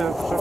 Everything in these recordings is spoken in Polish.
ce,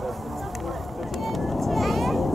안녕하 세.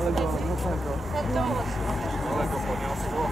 Ale go, no tak go. Ale go poniosło.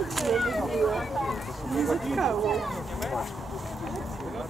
Ja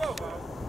to,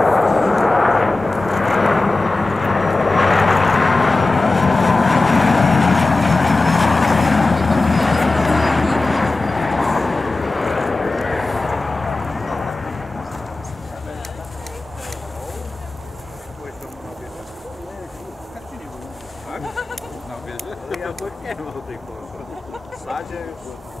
Cheers.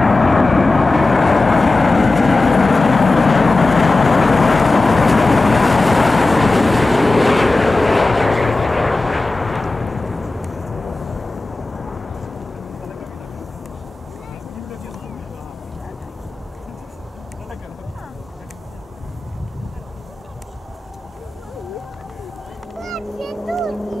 No.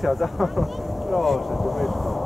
Lucja, za... Proszę, tu myszko. To.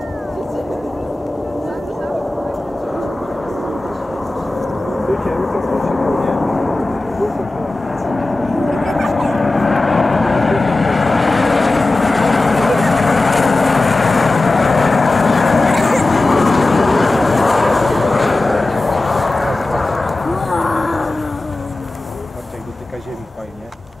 Patrzcie, jak dotyka ziemi fajnie.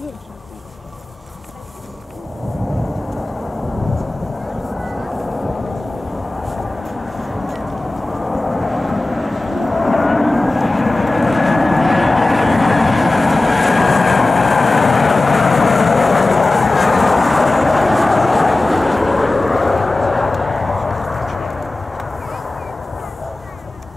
Yes, I.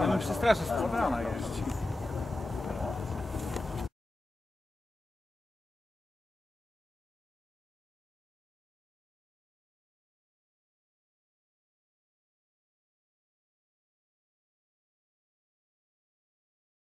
Ja bym przestraszył, z rana jeździ.